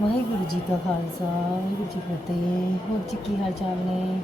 ਵਾਹਿਗੁਰੂ ਜੀ ਕਾ ਖਾਲਸਾ, ਵਾਹਿਗੁਰੂ ਜੀ ਕੀ ਫਤਿਹ। ਹੋਰ ਜੀ, ਕੀ ਹਾਲ ਚਾਲ ਨੇ?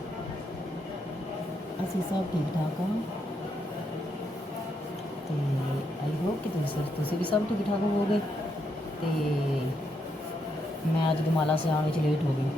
ਅਸੀਂ ਸਭ ਠੀਕ ਠਾਕ ਹਾਂ। ਤੇ ਆਈ ਹੋਪ ਕਿ ਤੁਸੀਂ ਤੁਸੀਂ ਵੀ ਸਭ ਠੀਕ ਠਾਕ ਹੋਵੋਗੇ। ਤੇ ਮੈਂ ਅੱਜ ਦੁਮਾਲਾ ਸਿਆਣ ਵਿੱਚ ਲੇਟ ਹੋ ਗਈ।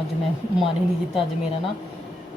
ਅੱਜ ਮੈਂ ਮਨ ਹੀ ਨਹੀਂ ਕੀਤਾ ਅੱਜ ਮੇਰਾ ਨਾ।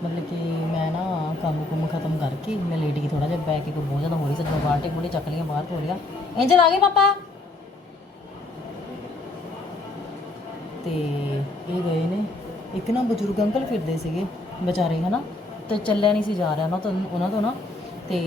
ਮਤਲਬ ਕਿ ਮੈਂ ਨਾ ਕੰਮ ਕੁਮ ਖਤਮ ਕਰਕੇ ਮੈਂ ਲੇਟ ਗਈ ਥੋੜਾ ਜਿਹਾ ਬੈ ਕੇ ਕੋਈ ਬਹੁਤ ਜ਼ਿਆਦਾ ਹੋ ਰਹੀ ਸੀ ਜਦੋਂ ਬਾਲਟੇ ਬੁਲੇ ਚੱਕ ਲਈਆਂ, ਬਾਹਰ ਧੋ ਲਿਆ ਐਂਜਲ ਆ ਗਏ ਪਾਪਾ? ਤੇ ਇਹ ਗਏ ਨੇ। ਇੱਕ ਨਾ ਬਜ਼ੁਰਗ ਅੰਕਲ ਫਿਰਦੇ ਸੀਗੇ ਵਿਚਾਰੇ, ਹਨਾ? ਤੇ ਚੱਲਿਆ ਨਹੀਂ ਸੀ ਜਾ ਰਿਹਾ ਉਹਨਾਂ ਤੋਂ ਉਹਨਾਂ ਤੋਂ ਨਾ। ਤੇ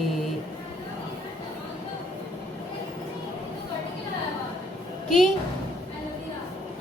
ਕੀ?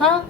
ਹਾਂ?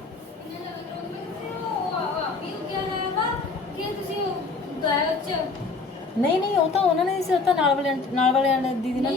ਨਹੀਂ ਨਹੀਂ, ਉਹ ਤਾਂ ਉਹਨਾਂ ਨੇ ਸੀ, ਉਹ ਤਾਂ ਨਾਲ ਵਾਲੇ ਨਾਲ ਵਾਲੇ ਦੀਦੀ ਨਾਲ।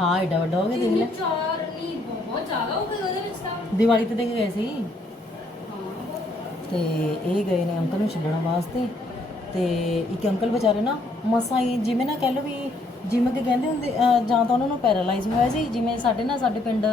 ਹਾਂ, ਏਡਾ ਵੱਡਾ ਹੋ ਗਿਆ ਦੇਖ ਲੈ ਦੀਵਾਲੀ ਤੇ ਦੇਖ ਗਏ ਸੀ। ਤੇ ਇਹ ਗਏ ਨੇ ਅੰਕਲ ਨੂੰ ਛੱਡਣ ਵਾਸਤੇ। ਤੇ ਇੱਕ ਅੰਕਲ ਵਿਚਾਰੇ ਨਾ ਮਸਾਂ ਹੀ ਜਿਵੇਂ ਨਾ ਕਹਿ ਲਓ ਵੀ ਜਿਵੇਂ ਕਿ ਕਹਿੰਦੇ ਹੁੰਦੇ, ਅਹ ਜਾਂ ਤਾਂ ਉਹਨਾਂ ਨੂੰ ਪੈਰਾਲਾਈਜ਼ ਹੋਇਆ ਸੀ, ਜਿਵੇਂ ਸਾਡੇ ਨਾ, ਸਾਡੇ ਪਿੰਡ,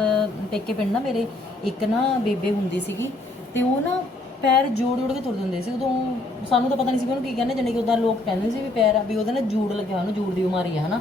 ਪੇਕੇ ਪਿੰਡ ਨਾ ਮੇਰੇ ਇੱਕ ਨਾ ਬੇਬੇ ਹੁੰਦੀ ਸੀਗੀ ਤੇ ਉਹ ਨਾ ਪੈਰ ਜੋੜ ਜੋੜ ਕੇ ਤੁਰਦੇ ਹੁੰਦੇ ਸੀ। ਉਦੋਂ ਸਾਨੂੰ ਤਾਂ ਪਤਾ ਨਹੀਂ ਸੀ ਵੀ ਉਹਨੂੰ ਕੀ ਕਹਿੰਦੇ, ਜਾਣੀ ਕਿ ਉਦਾਂ ਲੋਕ ਕਹਿੰਦੇ ਸੀ ਵੀ ਪੈਰ ਆ, ਵੀ ਉਹਦੇ ਨਾਲ ਜੂੜ ਲੱਗਿਆ, ਉਹਨੂੰ ਜੂੜ ਦੀ ਬਿਮਾਰੀ ਆ, ਹਨਾ।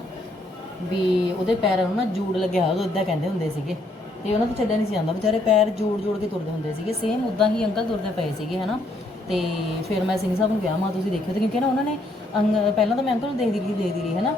ਵੀ ਉਹਦੇ ਪੈਰਾਂ ਨੂੰ ਨਾ ਜੂੜ ਲੱਗਿਆ ਹੋਇਆ, ਉਹ ਇਦਾਂ ਕਹਿੰਦੇ ਹੁੰਦੇ ਸੀਗੇ। ਤੇ ਉਹਨਾਂ ਤੋਂ ਚੱਲਿਆ ਨਹੀਂ ਸੀ ਜਾਂਦਾ। ਵਿਚਾਰੇ ਪੈਰ ਜੋੜ ਜੋੜ ਕੇ ਤੁਰਦੇ ਹੁੰਦੇ ਸੀਗੇ। ਸੇਮ ਉਦਾਂ ਹੀ ਅੰਕਲ ਤੁਰਦੇ ਪਏ ਸੀਗੇ, ਹਨਾ? ਤੇ ਫਿਰ ਮੈਂ ਸਿੰਘ ਸਾਹਿਬ ਨੂੰ ਕਿਹਾ, ਮਾ, ਤੁਸੀਂ ਦੇਖਿਓ। ਤੇ ਕਿਉਂਕਿ ਨਾ ਉਹਨਾਂ ਨੇ ਅੰਗ- ਪਹਿਲਾਂ ਤਾਂ ਮੈਂ ਅੰਕਲ ਨੂੰ ਦੇਖਦੀ ਰਹੀ ਦੇਖਦੀ ਰਹੀ, ਹਨਾ?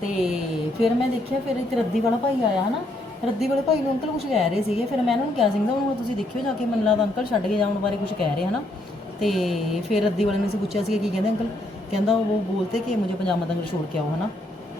ਤੇ ਫਿਰ ਮੈਂ ਦੇਖਿਆ, ਫਿਰ ਇੱਕ ਰੱਦੀ ਵਾਲਾ ਭਾਈ ਆਇਆ, ਹਨਾ? ਰੱਦੀ ਵਾਲੇ ਭਾਈ ਨੂੰ ਅੰਕਲ ਕੁਝ ਕਹਿ ਰਹੇ ਸੀਗੇ। ਫਿਰ ਮੈਂ ਉਹਨਾਂ ਨੂੰ ਕਿਹਾ, ਸਿੰਘ ਸਾਹਿਬ ਨੂੰ ਤੁਸੀਂ ਦੇਖਿਓ ਜਾ ਕੇ, ਮੈਨੂੰ ਲੱਗਦਾ ਅੰਕਲ ਛੱਡ ਕੇ ਜਾਣ ਬਾਰੇ ਕੁਝ ਕਹਿ ਰਹੇ, ਹਨਾ? ਤੇ ਫਿਰ ਰੱਦੀ ਵਾਲੇ ਨੇ ਸੀ ਪੁੱਛਿਆ ਸੀ ਕੀ ਕਹਿੰਦੇ ਅੰਕਲ? ਕਹਿੰਦਾ, ਉਹ ਬੋਲਤੇ ਕਿ ਮੁਝੇ ਪਜਾਮਾ ਦੰਗਲ ਛੋੜ ਕੇ ਆਓ, ਹਨਾ?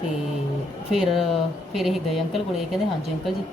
ਤੇ ਫਿਰ ਫਿਰ ਇਹ ਗਏ ਅੰਕਲ ਕੋਲੇ। ਇਹ ਕਹਿੰਦੇ, ਹਾਂਜੀ, ਅੰਕਲ ਜੀ।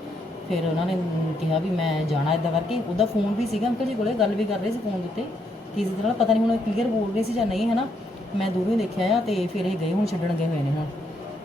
ਫਿਰ ਉਹਨਾਂ ਨੇ ਕਿਹਾ ਵੀ ਮੈਂ ਜਾਣਾ ਇਦਾਂ ਕਰਕੇ। ਉਹਦਾ ਫੋਨ ਵੀ ਸੀਗਾ ਅੰਕਲ ਜੀ ਕੋਲੇ, ਗੱਲ ਵੀ ਕਰ ਰਹੇ ਸੀ ਫੋਨ ਦੇ ਉੱਤੇ। ਕਿਸੇ ਤਰ੍ਹਾਂ ਪਤਾ ਨਹੀਂ ਹੁਣ ਕਲੀਅਰ ਬੋਲ ਰਹੇ ਸੀ ਜਾਂ ਨਹੀਂ ਹੈ ਨਾ ਮੈਂ ਦੂਰੋਂ ਹੀ ਦੇਖਿਆ ਆ ਤੇ ਫਿਰ ਇਹ ਗਏ, ਹੁਣ ਛੱਡਣ ਗਏ ਹੋਏ ਨੇ ਹੁਣ।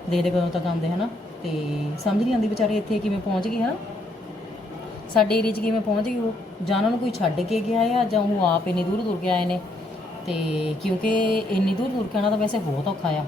ਦੇਖਦੇ ਕਦੋਂ ਤੱਕ ਆਉਂਦੇ, ਹਨਾ? ਤੇ ਸਮਝ ਨਹੀਂ ਆਉਂਦੀ ਵਿਚਾਰੇ ਇੱਥੇ ਕਿਵੇਂ ਪਹੁੰਚ ਗਏ, ਹਨਾ? ਸਾਡੇ ਏਰੀਆ 'ਚ ਕਿਵੇਂ ਪਹੁੰਚ ਗਏ ਉਹ? ਜਾਂ ਉਹਨਾਂ ਨੂੰ ਕੋਈ ਛੱਡ ਕੇ ਗਿਆ ਆ ਜਾਂ ਉਹ ਆਪ ਇੰਨੀ ਦੂਰ ਦੂਰ ਕੇ ਆਏ ਨੇ? ਤੇ ਕਿਉਂਕਿ ਇੰਨੀ ਦੂਰ ਦੂਰ ਕੇ ਆਉਣਾ ਤਾਂ ਵੈਸੇ ਬਹੁਤ ਔਖਾ ਆ।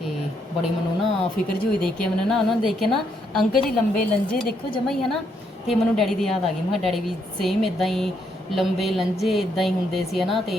ਤੇ ਬੜੀ ਮੈਨੂੰ ਨਾ ਫਿਕਰ ਜਿਹੀ ਹੋਈ ਦੇਖ ਕੇ, ਮੈਨੂੰ ਨਾ ਉਹਨਾਂ ਨੂੰ ਦੇਖ ਕੇ ਨਾ ਅੰਕਲ ਜੀ ਲੰਬੇ ਲੰਜੇ ਦੇਖੋ ਜਮਾ ਹੀ ਹੈ ਨਾ ਤੇ ਮੈਨੂੰ ਡੈਡੀ ਦੀ ਯਾਦ ਆ ਗਈ। ਮੈਂ ਕਿਹਾ, ਡੈਡੀ ਵੀ ਸੇਮ ਇਦਾਂ ਹੀ ਲੰਬੇ ਲੰਜੇ ਇਦਾਂ ਹੀ ਹੁੰਦੇ ਸੀ ਹੈ ਨਾ ਤੇ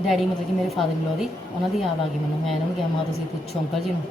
ਡੈਡੀ ਮਤਲਬ ਕਿ ਮੇਰੇ ਫਾਦਰ ਇਨ ਦੀ, ਉਹਨਾਂ ਦੀ ਯਾਦ ਆ ਗਈ ਮੈਨੂੰ। ਮੈਂ ਇਹਨਾਂ ਨੂੰ ਕਿਹਾ, ਮਾ, ਤੁਸੀਂ ਪੁੱਛੋ ਅੰਕਲ ਜੀ ਨੂੰ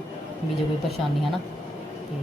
ਵੀ ਜੇ ਕੋਈ ਪਰੇਸ਼ਾਨੀ ਹੈ ਨਾ, ਤੇ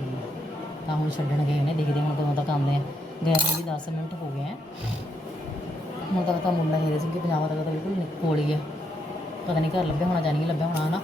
ਤਾਂ ਹੁਣ ਛੱਡਣ ਗਏ ਨੇ, ਦੇਖਦੇ ਹੁਣ ਕਦੋਂ ਤੱਕ ਆਉਂਦੇ ਆ ਗਏ ਨੂੰ ਵੀ 10 ਮਿੰਟ ਹੋ ਗਏ ਆ ਹੁਣ ਤੱਕ ਤਾਂ ਮੁੰਡਾ ਹੀ ਰਹੇ ਸੀ ਕਿ ਪੰਜਾਬਾ ਤੱਕ ਤਾਂ ਬਿਲਕੁਲ ਨਿ- ਕੋਲ ਹੀ ਆ ਪਤਾ ਨਹੀਂ ਘਰ ਲੱਭਿਆ ਹੋਣਾ ਜਾਂ ਨਹੀਂ ਲੱਭਿਆ ਹੋਣਾ, ਹਨਾ?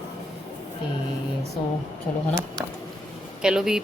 ਤੇ ਸੋ ਚਲੋ, ਹਨਾ? ਕਹਿ ਲਓ ਵੀ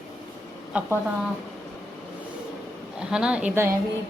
ਆਪਾਂ ਤਾਂ, ਹਨਾ ਇਦਾਂ ਹੈ ਵੀ,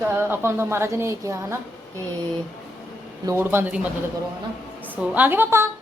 ਕ- ਆਪਾਂ ਨੂੰ ਮਹਾਰਾਜ ਨੇ ਇਹ ਕਿਹਾ, ਹਨਾ, ਕਿ ਲੋੜਵੰਦ ਦੀ ਮਦਦ ਕਰੋ, ਹਨਾ? ਸੋ ਆ ਗਏ ਪਾਪਾ?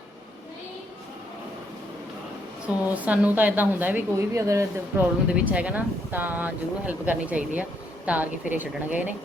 ਸੋ ਸਾਨੂੰ ਤਾਂ ਇਦਾਂ ਹੁੰਦਾ ਵੀ ਕੋਈ ਵੀ ਅਗਰ ਪ੍ਰੋਬਲਮ ਦੇ ਵਿੱਚ ਹੈਗਾ ਨਾ, ਤਾਂ ਜ਼ਰੂਰ ਹੈਲਪ ਕਰਨੀ ਚਾਹੀਦੀ ਆ, ਤਾਂ ਕਿ ਫਿਰ ਇਹ ਛੱਡਣ ਗਏ ਨੇ।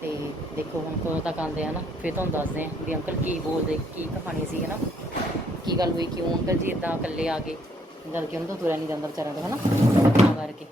ਤੇ ਦੇਖੋ ਹੁਣ ਕਦੋਂ ਤੱਕ ਆਉਂਦੇ ਆ ਨਾ, ਫਿਰ ਤੁਹਾਨੂੰ ਦੱਸਦੇ ਆ ਵੀ ਅੰਕਲ ਕੀ ਬੋਲਦੇ, ਕੀ ਕਹਾਣੀ ਸੀ, ਹਨਾ? ਕੀ ਗੱਲ ਹੋਈ, ਕਿਉਂ ਅੰਕਲ ਜੀ ਇਦਾਂ ਇਕੱਲੇ ਆ ਗਏ? ਜਦ ਕਿ ਉਹਨਾਂ ਤੋਂ ਤੁਰਿਆ ਨਹੀਂ ਜਾਂਦਾ ਵਿਚਾਰਿਆਂ ਤੋਂ, ਹਨਾ? ਤਾਂ ਕਰਕੇ।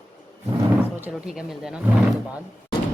ਸੋ ਚਲੋ ਠੀਕ ਹੈ ਮਿਲਦੇ ਆ ਨਾ ਤੋਂ ਬਾਅਦ।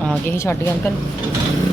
ਆ ਗਏ ਹੀ ਛੱਡ ਗਏ ਅੰਕਲ।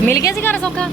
ਮਿਲ ਗਿਆ ਸੀ ਘਰ ਸੌਖਾ?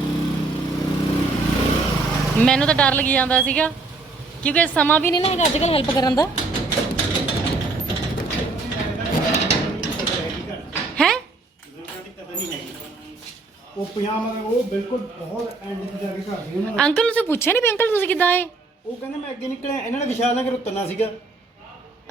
ਮੈਨੂੰ ਤਾਂ ਡਰ ਲੱਗੀ ਜਾਂਦਾ ਸੀਗਾ, ਕਿਉਂਕਿ ਸਮਾਂ ਵੀ ਨਹੀਂ ਨਾ ਹੈਗਾ ਅੱਜ ਕੱਲ੍ਹ ਹੈਲਪ ਕਰਨ ਦਾ ਹੈ ਉਹ ਪਜਾਮਾ ਉਹ ਬਿਲਕੁਲ ਬਹੁਤ ਐਂਡ ਤੇ ਜਾ ਕੇ ਘਰ ਸੀ ਉਹਨਾਂ ਦਾ। ਅੰਕਲ ਨੂੰ ਤੁਸੀਂ ਪੁੱਛਿਆ ਨਹੀਂ ਵੀ ਅੰਕਲ ਤੁਸੀਂ ਕਿੱਦਾਂ ਆਏ? ਉਹ ਕਹਿੰਦੇ ਮੈਂ ਅੱਗੇ ਨਿਕਲਿਆ ਇਹਨਾਂ ਨੇ ਵਿਸ਼ਾਲ ਨਗਰ ਉਤਰਨਾ ਸੀਗਾ।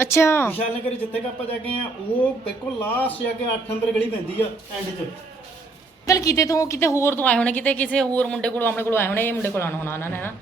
ਅੱਛਾ। ਵਿਸ਼ਾਲ ਨਗਰ ਜਿੱਥੇ ਕਿ ਆਪਾਂ ਜਾ ਕੇ ਆ ਉਹ ਬਿਲਕੁਲ ਲਾਸਟ ਜਾ ਕੇ 8 ਨੰਬਰ ਗਲੀ ਪੈਂਦੀ ਆ ਐਂਡ 'ਚ। ਅੰਕਲ ਕਿਤੇ ਤੋਂ ਕਿਤੇ ਹੋਰ ਤੋਂ ਆਏ ਹੋਣੇ ਕਿਤੇ ਕਿਸੇ ਹੋਰ ਮੁੰਡੇ ਕੋਲੋਂ ਆਪਣੇ ਕੋਲੋਂ ਆਏ ਹੋਣੇ ਇਹ ਮੁੰਡੇ ਕੋਲ ਆਉਣਾ ਹੋਣਾ ਉਹਨਾਂ ਨੇ ਨਾ।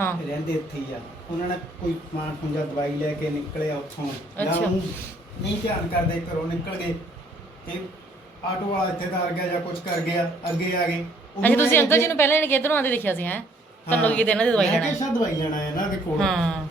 ਹਾਂ। ਰਹਿੰਦੇ ਇੱਥੇ ਹੀ ਆ। ਉਹਨਾਂ ਨੇ ਕੋਈ ਮਾਨ ਪੁੰਜਾ ਦਵਾਈ ਲੈ ਕੇ ਨਿਕਲੇ ਉੱਥੋਂ। ਜਾਂ ਅੱਛਾ। ਉਹ ਨਹੀਂ ਧਿਆਨ ਕਰਦੇ ਘਰੋਂ ਨਿਕਲ ਗਏ। ਤੇ ਆਟੋ ਵਾਲਾ ਇੱਥੇ ਤਾਂ ਆ ਗਿਆ ਜਾਂ ਕੁਝ ਕਰ ਗਿਆ ਅੱਗੇ ਆ ਗਏ। ਅੱਛਾ ਤੁਸੀਂ ਅੰਕਲ ਜੀ ਨੂੰ ਪਹਿਲਾਂ ਇਹਨੇ ਕਿਧਰੋਂ ਆਉਂਦੇ ਦੇਖਿਆ ਸੀ ਹੈ? ਤੁਹਾਨੂੰ ਲੱਗੀ ਕਿਤੇ ਇਹਨਾਂ ਦੀ ਦਵਾਈ ਲੈਣਾ ਲੈਣਾ। ਸ਼ਾਇਦ ਦਵਾਈ ਲੈਣਾ ਹੈ ਇਹਨਾਂ ਦੇ ਕੋਲ। ਹਾਂ।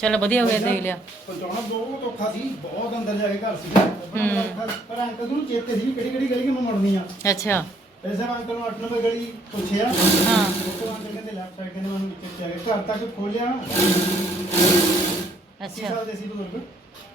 ਚਲੋ ਵਧੀਆ ਹੋ ਗਿਆ ਦੇਖ ਲਿਆ। ਪਹੁੰਚਾਉਣਾ ਬਹੁਤ ਔਖਾ ਸੀ ਬਹੁਤ ਅੰਦਰ ਜਾ ਕੇ ਘਰ ਸੀ। ਪਰ ਅੰਕਲ ਨੂੰ ਚੇਤੇ ਸੀ ਕਿਹੜੀ ਕਿਹੜੀ ਗਲੀ ਨੂੰ ਮੁੜਨੀ ਆ। ਅੱਛਾ। ਐਸੇ ਮੈਂ ਅੰਕਲ ਨੂੰ 8 ਨੰਬਰ ਗਲੀ ਪੁੱਛਿਆ। ਹਾਂ। ਉਹ ਤੋਂ ਅੰਕਲ ਕਹਿੰਦੇ ਲੈਫਟ ਸਾਈਡ ਕਹਿੰਦੇ ਮੈਨੂੰ ਚੇਤੇ ਆ ਗਿਆ ਘਰ ਤੱਕ ਖੋਲਿਆ। 80 ਅੱਛਾ। ਸਾਲ ਦੇ ਸੀ ਬਜ਼ੁਰਗ।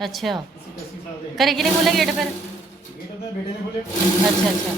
ਅੱਛਾ। 80 80 ਸਾਲ ਦੇ। ਕਰੇ ਕਿਨੇ ਖੋਲਿਆ ਗੇਟ ਫਿਰ? ਗੇਟ ਆਪਣੇ ਬੇਟੇ ਨੇ ਖੋਲਿਆ ਅੱਛਾ ਅੱਛਾ।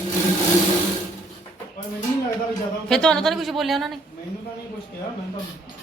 ਪਰ ਮੈਨੂੰ ਨਹੀਂ ਲੱਗਦਾ ਵੀ ਜ਼ਿਆਦਾ ਫਿਰ ਤੁਹਾਨੂੰ ਤਾਂ ਨਹੀਂ ਕੁਝ ਬੋਲਿਆ ਉਹਨਾਂ ਨੇ? ਮੈਨੂੰ ਤਾਂ ਨਹੀਂ ਕੁਝ ਕਿਹਾ ਮੈਂ ਤਾਂ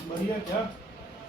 ਵਧੀਆ ਕਿਹਾ।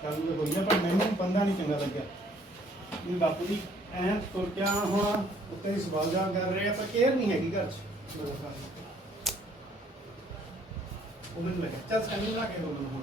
ਗੱਲ ਹੋਈ ਆ ਪਰ ਮੈਨੂੰ ਬੰਦਾ ਨਹੀਂ ਚੰਗਾ ਲੱਗਿਆ। ਵੀ ਬਾਪੂ ਜੀ ਐ ਤੁਰ ਕੇ ਆਉਣਾ ਹੋਣਾ ਉੱਤੇ ਹੀ ਸਵਾਲ ਜਵਾਬ ਕਰ ਰਹੇ ਆ ਪਰ ਕੇਅਰ ਨਹੀਂ ਹੈਗੀ ਘਰ 'ਚ। ਬਜ਼ੁਰਗਾਂ ਦੀ ਉਹ ਮੈਨੂੰ ਲੱਗਿਆ ਚੱਲ ਸਾਨੂੰ ਲਾ ਕੇ ਦੋ ਮੈਨੂੰ ਹੁਣ।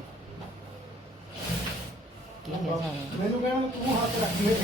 ਕੀ ਕਹਿ ਮੈਨੂੰ ਕਹਿਣਾ ਤੂੰ ਹੱਥ ਰੱਖੀ ਹੈ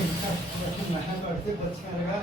ਮੈਂ ਕਿਹਾ ਬੱਚਿਆਂ ਲਗਾ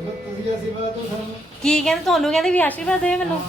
ਉਹ ਤੁਸੀਂ ਅਸੀਂ ਵਾਲਾ ਸਾਨੂੰ ਕੀ ਕਹਿੰਦੇ ਤੁਹਾਨੂੰ ਕਹਿੰਦੇ ਵੀ ਆਸ਼ੀਰਵਾਦ ਦੇ ਮੈਨੂੰ।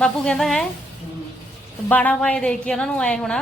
ਬਾਪੂ ਕਹਿੰਦਾ ਹੈ ਹਮ, ਬਾਣਾ ਪਾਏ ਦੇਖ ਕੇ ਉਹਨਾਂ ਨੂੰ ਆਏ ਹੋਣਾ।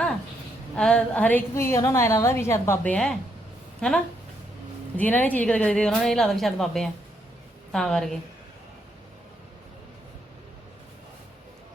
ਅਹ ਹਰੇਕ ਕੋਈ ਉਹਨਾਂ ਨੂੰ ਐ ਲੱਗਦਾ ਵੀ ਸ਼ਾਇਦ ਬਾਬੇ ਐ ਹੈਨਾ? ਜਿਨ੍ਹਾਂ ਨੇ ਚੀਜ਼ ਕਦੇ ਕਦੇ ਉਹਨਾਂ ਨੂੰ ਇਹ ਲੱਗਦਾ ਵੀ ਸ਼ਾਇਦ ਬਾਬੇ ਐ ਤਾਂ ਕਰਕੇ।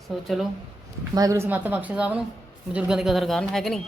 ਸੋ ਚਲੋ ਵਾਹਿਗੁਰੂ ਸਮਤ ਬਖਸ਼ੇ ਸਾਹਿਬ ਨੂੰ। ਬਜ਼ੁਰਗਾਂ ਦੀ ਕਦਰ ਕਰਨ ਹੈ ਕਿ ਨਹੀਂ?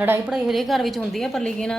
ਲੜਾਈ ਪੜਾਈ ਹਰੇਕ ਘਰ ਵਿੱਚ ਹੁੰਦੀ ਹੈ ਪਰ ਲੇਕਿਨ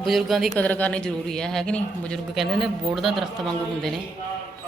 ਬਜ਼ੁਰਗਾਂ ਦੀ ਕਦਰ ਕਰਨੀ ਜ਼ਰੂਰੀ ਹੈ ਹੈ ਕਿ ਨਹੀਂ? ਬਜ਼ੁਰਗ ਕਹਿੰਦੇ ਨੇ ਬੋੜ ਦਾ ਦਰਖਤ ਵਾਂਗੂ ਹੁੰਦੇ ਨੇ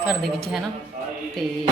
ਘਰ ਦੇ ਵਿੱਚ, ਹੈ ਨਾ? ਤੇ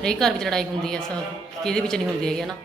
ਹਰੇਕ ਘਰ ਵਿੱਚ ਲੜਾਈ ਹੁੰਦੀ ਹੈ ਸਭ ਕਿਹਦੇ ਵਿੱਚ ਨਹੀਂ ਹੁੰਦੀ ਹੈਗੀ, ਹੈ ਨਾ?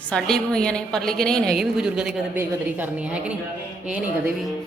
ਸਾਡੀ ਵੀ ਹੋਈਆਂ ਨੇ, ਪਰ ਲੇਕਿਨ ਇਹ ਨਹੀਂ ਹੈਗੀ ਵੀ ਬਜ਼ੁਰਗਾਂ ਦੀ ਕਦੇ ਬੇਕਦਰੀ ਕਰਨੀ ਹੈ ਕਿ ਨਹੀਂ? ਇਹ ਨਹੀਂ ਕਦੇ ਵੀ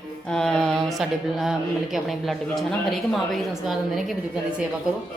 ਸਾਡੇ ਬਲ- ਮਤਲਬ ਕਿ ਆਪਣੇ ਬਲੱਡ ਵਿੱਚ, ਹੈ ਨਾ? ਹਰੇਕ ਮਾਂ ਪਿਓ ਸੰਸਕਾਰ ਦਿੰਦੇ ਨੇ ਕਿ ਬਜ਼ੁਰਗਾਂ ਦੀ ਸੇਵਾ ਕਰੋ।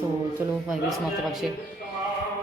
ਸੋ, ਚਲੋ, ਵਾਹਿਗੁਰੂ ਸਮਤ ਬਖਸ਼ੇ।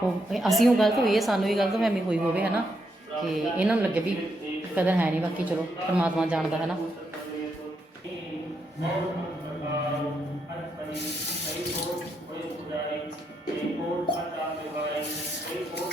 ਉਹ, ਅਸੀਂ ਉਹ ਗਲਤ ਹੋਈ ਹੈ ਸਾਨੂੰ ਵੀ ਗਲਤ ਮੈਂ ਵੀ ਹੋਈ ਹੋਵੇ, ਹੈ ਨਾ? ਕਿ ਇਹਨਾਂ ਨੂੰ ਲੱਗੇ ਵੀ ਕਦਰ ਹੈ ਨਹੀਂ, ਬਾਕੀ ਚਲੋ, ਪਰਮਾਤਮਾ ਜਾਣਦਾ, ਹੈ ਨਾ।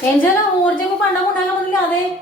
ਐਂਜਲ, ਹੋਰ ਜੇ ਕੋ ਭਾਂਡਾ ਭੁੰਡਾ ਹੈਗਾ ਮੈਨੂੰ ਲਿਆ ਦੇ।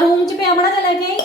ਰੂਮ ਚ ਪਿਆ ਬੜਾ ਤੇ ਲੈ ਕੇ ਆਈ।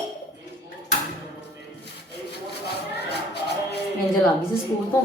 ਐਂਜਲ ਆ ਗਈ ਸੀ ਸਕੂਲ ਤੋਂ।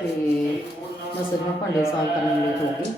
ਤੇ ਬਸ ਅੱਜ ਭਾਂਡੇ ਸਾਫ਼ ਕਰਨ ਲਈ ਹੋ ਗਈ।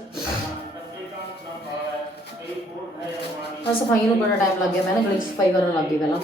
ਆ ਸਫ਼ਾਈ ਨੂੰ ਬੜਾ ਟਾਈਮ ਲੱਗ ਗਿਆ। ਮੈਂ ਨਾ ਗਲੀ 'ਚ ਸਫ਼ਾਈ ਕਰਨ ਲੱਗ ਗਈ ਪਹਿਲਾਂ।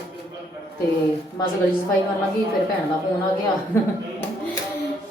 ਤੇ ਬਸ ਗਲੀ 'ਚ ਸਫ਼ਾਈ ਕਰਨ ਲੱਗੀ ਫਿਰ ਭੈਣ ਦਾ ਫੋਨ ਆ ਗਿਆ।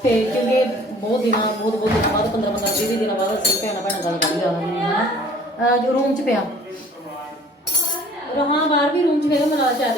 ਫਿਰ ਕਿਉਂਕਿ ਬਹੁਤ ਦਿਨਾਂ, ਬਹੁਤ ਬਹੁਤ ਦਿਨਾਂ ਬਾਅਦ 15 15 20 ਦਿਨਾਂ ਬਾਅਦ ਅਸੀਂ ਭੈਣਾਂ ਭੈਣਾਂ ਗੱਲ ਕਰੀ ਜਾ ਹਾਂ ਹਨਾ ਜੋ ਰੂਮ 'ਚ ਪਿਆ। ਰਹਾ ਬਾਹਰ ਵੀ ਰੂਮ 'ਚ ਮੇਰਾ ਮਲਾ ਚਾ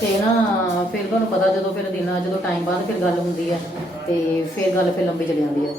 ਤੇ ਨਾ, ਫਿਰ ਤੁਹਾਨੂੰ ਪਤਾ ਜਦੋਂ ਫਿਰ ਦਿਨਾਂ, ਜਦੋਂ ਟਾਈਮ ਬਾਅਦ ਫਿਰ ਗੱਲ ਹੁੰਦੀ ਹੈ ਤੇ ਫਿਰ ਗੱਲ ਫਿਰ ਲੰਬੀ ਚਲੀ ਜਾਂਦੀ ਹੈ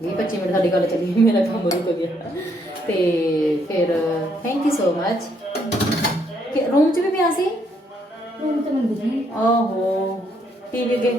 20 25 ਮਿੰਟ ਸਾਡੀ ਗੱਲ ਚੱਲੀ ਮੇਰਾ ਕੰਮ ਰੁਕ ਗਿਆ। ਤੇ ਫਿਰ ਥੈਂਕ ਯੂ ਸੋ ਮਚ ਕਿ ਰੂਮ 'ਚ ਵੀ ਪਿਆ ਸੀ? ਰੂਮ ਤੇ ਮੰਦੀ ਨਹੀਂ ਆਹੋ ਟੀਵੀ ਅੱਗੇ?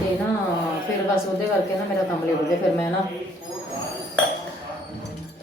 ਤੇ ਨਾ ਫਿਰ ਬਸ ਉਹਦੇ ਕਰਕੇ ਨਾ ਮੇਰਾ ਕੰਮ ਲੇਟ ਹੋ ਗਿਆ ਫਿਰ ਮੈਂ ਨਾ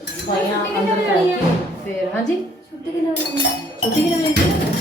ਸਫਾਈਆਂ ਅੰਦਰ ਕਰਕੇ ਫਿਰ ਹਾਂਜੀ? ਛੁੱਟੀ ਕਿੰਨੇ ਵਜੇ ਛੁੱਟੀ ਹਾਂ? ਕਿਹਨੂੰ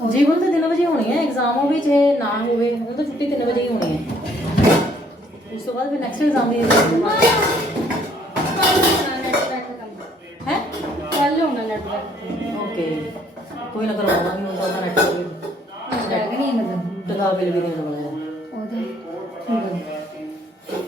ਜਿਵੇਂ ਨਹੀਂ ਜੀਵਨ ਤੇ 3 ਵਜੇ ਹੋਣੀ ਹੈ ਐਗਜ਼ਾਮ ਹੋਵੇ ਚਾਹੇ ਨਾ ਹੋਵੇ ਉਹ ਤਾਂ ਛੁੱਟੀ 3 ਵਜੇ ਹੀ ਹੋਣੀ ਹੈ ਉਸ ਤੋਂ ਬਾਅਦ ਫਿਰ ਨੈਕਸਟ ਐਗਜ਼ਾਮ ਦੀ ਹੈ? ਕੱਲ ਹੋਣਾ ਨੈਟ ਦਾ ਓਕੇ ਕੋਈ ਨਾ ਕਰਵਾਵਾਂਗੇ ਉਹ ਤਾਂ ਨੈਟ ਵੀ। ਲੱਗ ਨਹੀਂ ਮਤਲਬ। ਟਗਾ ਬਿੱਲ ਵੀ ਨਹੀਂ ਲਗਾਉਣਾ ਉਹਦੇ ਠੀਕ ਹੈ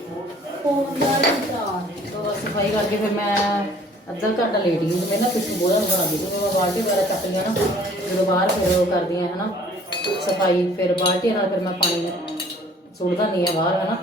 ਫੋਨ ਦਾ ਚਾਰ ਤੋ ਬਸ ਸਫ਼ਾਈ ਕਰਕੇ ਫਿਰ ਮੈਂ ਅੱਧਾ ਘੰਟਾ ਲੇਟ ਗਈ ਤੇ ਮੈਂ ਨਾ ਪਿੱਛੇ ਬੋਲਾ ਬਣਾ ਦਿੱਤੀ ਤੇ ਮੈਂ ਬਾਲਟੀ ਵਗੈਰਾ ਚੱਕ ਲਿਆ ਨਾ, ਜਦੋਂ ਬਾਹਰ ਫਿਰ ਉਹ ਕਰਦੀ ਆ, ਹਨਾ, ਸਫ਼ਾਈ, ਫਿਰ ਬਾਲਟੀਆਂ ਨਾਲ ਫਿਰ ਮੈਂ ਪਾਣੀ ਸੁੱਟਦਾ ਨਹੀਂ ਆ ਬਾਹਰ, ਹਨਾ,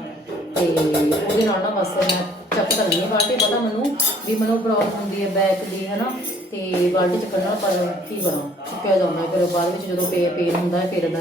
ਤੇ ਉਹਦੇ ਨਾਲ ਨਾ ਬਸ ਮੈਂ ਚੱਕ ਕਰਨੀ ਆ ਬਾਲਟੀ, ਪਤਾ ਮੈਨੂੰ ਵੀ ਮੈਨੂੰ ਪ੍ਰੋਬਲਮ ਹੁੰਦੀ ਹੈ ਬੈਕ ਦੀ, ਹਨਾ, ਤੇ ਬਾਲਟੀ ਚੱਕਣ ਨਾਲ ਪਰ ਕੀ ਕਰਾਂ, ਚੁੱਕਿਆ ਜਾਂਦਾ, ਫਿਰ ਬਾਅਦ ਵਿੱਚ ਜਦੋਂ ਪੇ ਪੇਨ ਹੁੰਦਾ ਹੈ, ਫਿਰ ਦਾ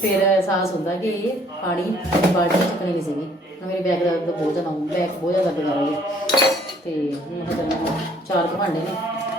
ਫਿਰ ਅਹਿਸਾਸ ਹੁੰਦਾ ਕਿ ਇਹ ਪਾਣੀ, ਬਾਲਟੀ ਚੱਕਣੀ ਨਹੀਂ ਸੀਗੀ, ਨਾ ਮੇਰੇ ਬੈਕ ਦਾ ਬਹੁਤ ਜ਼ਿਆਦਾ ਬੈਕ ਬਹੁਤ ਜ਼ਿਆਦਾ ਦਰਦ ਕਰ ਰਹੀ ਹੈ ਤੇ ਹੁਣ ਮੈਂ ਚੱਲਣਾ ਚਾਰ ਕੁ ਭਾਂਡੇ ਨੇ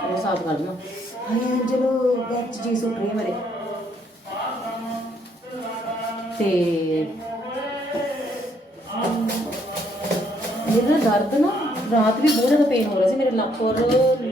ਉਹ ਸਾਫ਼ ਕਰ ਦਵਾਂ ਹਾਏ ਚਲੋ ਵਿੱਚ ਜੀ ਸੁੱਟ ਰਹੀ ਹੈ ਮੇਰੇ। ਤੇ ਮੇਰਾ ਦਰਦ ਨਾ ਰਾਤ ਵੀ ਬਹੁਤ ਜ਼ਿਆਦਾ ਪੇਨ ਹੋ ਰਿਹਾ ਸੀ ਮੇਰੇ ਲੱਕ ਔਰ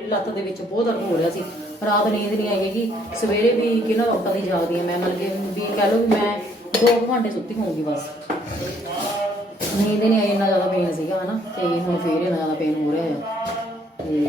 ਲੱਤ ਦੇ ਵਿੱਚ ਬਹੁਤ ਦਰਦ ਹੋ ਰਿਹਾ ਸੀ। ਰਾਤ ਨੀਂਦ ਨਹੀਂ ਆਈ ਹੈਗੀ ਸਵੇਰੇ ਵੀ ਕਿਹਨਾਂ ਵਕਤਾਂ ਦੀ ਜਾਗਦੀ ਆ ਮੈਂ ਮਤਲਬ ਕਿ ਵੀ ਕਹਿ ਲਓ ਵੀ ਮੈਂ 2 ਘੰਟੇ ਸੁੱਤੀ ਹੋਊਂਗੀ ਬਸ। ਨਹੀਂ ਹੀ ਨਹੀਂ ਇੰਨਾ ਜ਼ਿਆਦਾ ਪੇਨ ਸੀਗਾ ਹਨਾ, ਤੇ ਹੁਣ ਫੇਰ ਇੰਨਾ ਜ਼ਿਆਦਾ ਪੇਨ ਹੋ ਰਿਹਾ ਹੈ ਤੇ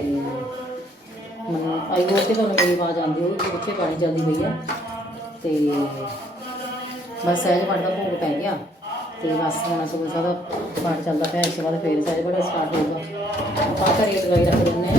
ਮੈਨੂੰ, ਆਈ ਹੋਪ ਕਿ ਤੁਹਾਨੂੰ ਮੇਰੀ ਆਵਾਜ਼ ਆਉਂਦੀ ਹੋਊਗੀ ਕਿ ਪਿੱਛੇ ਪਾਣੀ ਚੱਲਦੀ ਪਈ ਆ। ਤੇ ਬਸ ਸਹਿਜ ਪਾਠ ਦਾ ਭੋਗ ਪੈ ਗਿਆ। ਤੇ ਬਸ ਹੁਣ ਸੁਬਹ ਸਾਦਾ ਪਾਠ ਚੱਲਦਾ ਪਿਆ, ਇਸ ਤੋਂ ਬਾਅਦ ਫੇਰ ਸਹਿਜ ਪਾਠ ਸਟਾਰਟ ਹੋਊਗਾ। ਆਪਾਂ ਘਰੇ ਲਗਾਈ ਰੱਖ ਦਿੰਦੇ ਆ।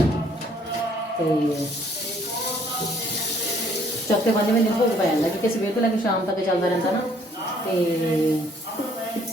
ਤੇ ਚੌਥੇ ਪੰਜਵੇਂ ਦਿਨ ਭੋਗ ਪੈ ਜਾਂਦਾ, ਕਿਉਂਕਿ ਸਵੇਰ ਤੋਂ ਲੈ ਕੇ ਸ਼ਾਮ ਤੱਕ ਚੱਲਦਾ ਰਹਿੰਦਾ ਨਾ। ਤੇ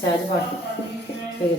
ਸਹਿਜ ਪਾਠ ਫਿਰ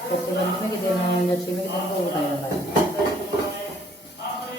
ਚੌਥੇ ਪੰਜਵੇਂ ਕਿ ਦਿਨ ਜਾਂ ਛੇਵੇਂ ਕੁ ਦਿਨ ਭੋਗ ਪੈ ਜਾਂਦਾ ਹੈ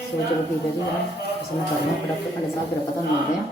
ਸੋ ਚਲੋ ਠੀਕ ਹੈ ਜੀ ਮੈਂ ਇਸ ਨੂੰ ਕਰਨਾ ਫਟਾਫਟ ਆਪਣੇ ਸਾਹ ਫਿਰ ਪਤਾ ਨਹੀਂ ਮਿਲਦੇ ਆ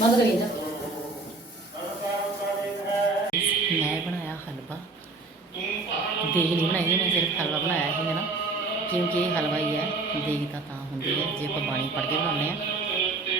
ਮਦਦ ਕਰੀ ਜਾ ਮੈਂ ਬਣਾਇਆ ਹਲਵਾ। ਦੇਗ ਨਹੀਂ ਬਣਾਈ, ਮੈਂ ਸਿਰਫ ਹਲਵਾ ਬਣਾਇਆ ਸੀ ਨਾ? ਕਿਉਂਕਿ ਇਹ ਹਲਵਾ ਹੀ ਹੈ ਦੇਗ ਤਾਂ ਹੁੰਦੀ ਹੈ। ਜੇ ਆਪਾਂ ਬਾਣੀ ਪੜ੍ਹ ਕੇ ਬਣਾਉਂਦੇ ਆ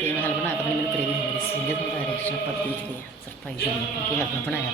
ਤੇ ਮੈਂ ਹੈਲਪ ਬਣਾਇਆ ਪਤਾ ਨਹੀਂ ਮੈਨੂੰ ਕਰੇਵੀ ਹੋ ਰਹੀ ਸੀ ਜਦੋਂ ਦਾ ਰਿਐਕਸ਼ਨ ਆਪਾਂ ਦੇਖਦੇ ਹਾਂ ਸਰਪ੍ਰਾਈਜ਼ ਹੈ ਕਿ ਹੈਲਪ ਬਣਾਇਆ।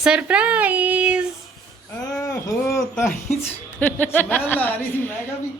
ਸਰਪ੍ਰਾਈਜ਼ ਆਹੋ ਤਾਈਂ ਸਮੈਲ ਆ ਰਹੀ ਸੀ ਮੈਂ ਕਿਹਾ ਵੀ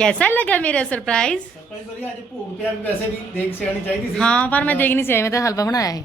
कैसा लगा मेरा सरप्राइज सरप्राइज आज भूख प्यार वैसे भी देख से आनी चाहिए थी हाँ पर मैं देख नहीं से आई मैं तो हलवा बनाया है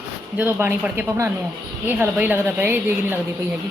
ਜਦੋਂ ਬਾਣੀ ਪੜ ਕੇ ਆਪਾਂ ਬਣਾਉਂਦੇ ਆ ਇਹ ਹਲਵਾ ਹੀ ਲੱਗਦਾ ਪਿਆ, ਇਹ ਦੇਗ ਨਹੀਂ ਲੱਗਦੀ ਪਈ ਹੈਗੀ।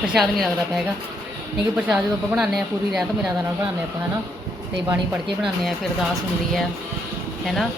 ਪ੍ਰਸ਼ਾਦ ਨਹੀਂ ਲੱਗਦਾ ਪਿਆ ਹੈਗਾ। ਕਿਉਂਕਿ ਪ੍ਰਸ਼ਾਦ ਜਦੋਂ ਆਪਾਂ ਬਣਾਉਂਦੇ ਆ ਪੂਰੀ ਰਹਿਤ ਮੇਰਾ ਨਾਲ ਬਣਾਉਂਦੇ ਆਪਾਂ, ਹਨਾ? ਤੇ ਬਾਣੀ ਪੜ ਕੇ ਬਣਾਉਂਦੇ ਆ ਫਿਰ ਅਰਦਾਸ ਹੁੰਦੀ ਹੈ, ਹੈਨਾ?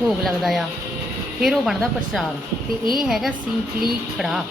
ਭੋਗ ਲੱਗਦਾ ਆ। ਫਿਰ ਉਹ ਬਣਦਾ ਪ੍ਰਸ਼ਾਦ। ਤੇ ਇਹ ਹੈਗਾ ਸਿੰਪਲੀ ਕੜਾ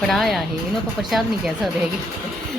ਕੜਾ ਆ ਇਹ। ਇਹਨੂੰ ਆਪਾਂ ਪ੍ਰਸ਼ਾਦ ਨਹੀਂ ਕਹਿ ਸਕਦੇ ਹੈਗੇ।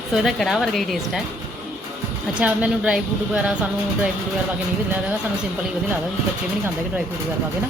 ਸੋ ਇਹਦਾ ਕੜਾ ਵਰਗਾ ਹੀ ਟੇਸਟ ਹੈ। ਅੱਛਾ, ਮੈਨੂੰ ਡਰਾਈ ਫਰੂਟ ਵਗੈਰਾ ਸਾਨੂੰ ਡਰਾਈ ਫਰੂਟ ਵਗੈਰਾ ਪਾ ਕੇ ਨਹੀਂ ਵਧੀਆ ਲੱਗਦਾ। ਸਾਨੂੰ ਸਿੰਪਲ ਹੀ ਵਧੀਆ ਲੱਗਦਾ। ਬੱਚੇ ਵੀ ਨਹੀਂ ਖਾਂਦੇ ਕਿ ਡਰਾਈ ਫਰੂਟ ਵਗੈਰਾ ਪਾ ਕੇ ਨਾ।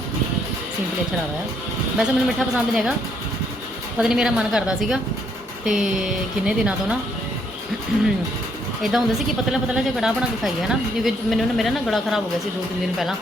ਸਿੰਪਲ ਅੱਛਾ ਲੱਗਦਾ ਹੈ। ਵੈਸੇ ਮੈਨੂੰ ਮਿੱਠਾ ਪਸੰਦ ਨਹੀਂ ਹੈਗਾ। ਪਤਾ ਨਹੀਂ ਮੇਰਾ ਮਨ ਕਰਦਾ ਸੀਗਾ। ਤੇ ਕਿੰਨੇ ਦਿਨਾਂ ਤੋਂ ਨਾ ਇਦਾਂ ਹੁੰਦਾ ਸੀ ਕਿ ਪਤਲਾ ਪਤਲਾ ਜਿਹਾ ਕੜਾ ਬਣਾ ਕੇ ਖਾਈਏ ਹੈ ਨਾ ਕਿਉਂਕਿ ਮੈਨੂੰ ਨਾ ਮੇਰਾ ਨਾ ਗਲਾ ਖਰਾਬ ਹੋ ਗਿਆ ਸੀ ਦੋ ਤਿੰਨ ਦਿਨ ਪਹਿਲਾਂ।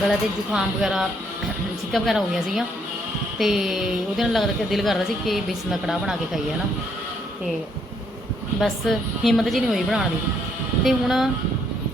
ਗਲਾ ਤੇ ਜ਼ੁਕਾਮ ਵਗੈਰਾ ਛਿੱਕਾ ਵਗੈਰਾ ਹੋ ਗਿਆ ਸੀਗਾ ਤੇ ਉਹਦੇ ਨਾਲ ਲੱਗਦਾ ਕਿ ਦਿਲ ਕਰਦਾ ਸੀ ਕਿ ਬੇਸਨ ਦਾ ਕੜਾ ਬਣਾ ਕੇ ਖਾਈਏ ਨਾ ਤੇ ਬਸ ਹਿੰਮਤ ਜੀ ਨਹੀਂ ਹੋਈ ਬਣਾਉਣ ਦੀ। ਤੇ ਹੁਣ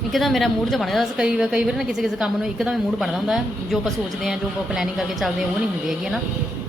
ਇੱਕਦਮ ਮੇਰਾ ਮੂਡ ਜਿਹਾ ਬਣ ਜਾਂਦਾ ਕਈ ਵਾਰ ਕਈ ਵਾਰ ਨਾ ਕਿਸੇ ਕਿਸੇ ਕੰਮ ਨੂੰ ਇੱਕਦਮ ਮੂਡ ਬਣਦਾ ਹੁੰਦਾ ਜੋ ਆਪਾਂ ਸੋਚਦੇ ਹਾਂ, ਜੋ ਆਪਾਂ ਪਲੈਨਿੰਗ ਕਰਕੇ ਚੱਲਦੇ ਹਾਂ, ਉਹ ਨਹੀਂ ਹੁੰਦੀ ਹੈਗੀ ਹੈ ਨਾ।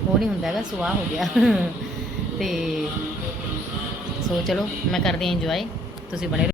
ਉਹ ਨਹੀਂ ਹੁੰਦਾ ਹੈਗਾ, ਸੁਆਹ ਹੋ ਗਿਆ। ਤੇ ਸੋ ਚਲੋ, ਮੈਂ ਕਰਦੀ ਹਾਂ ਇੰਜੋਏ ਤੁਸੀਂ ਬਣੇ ਰਹੋ।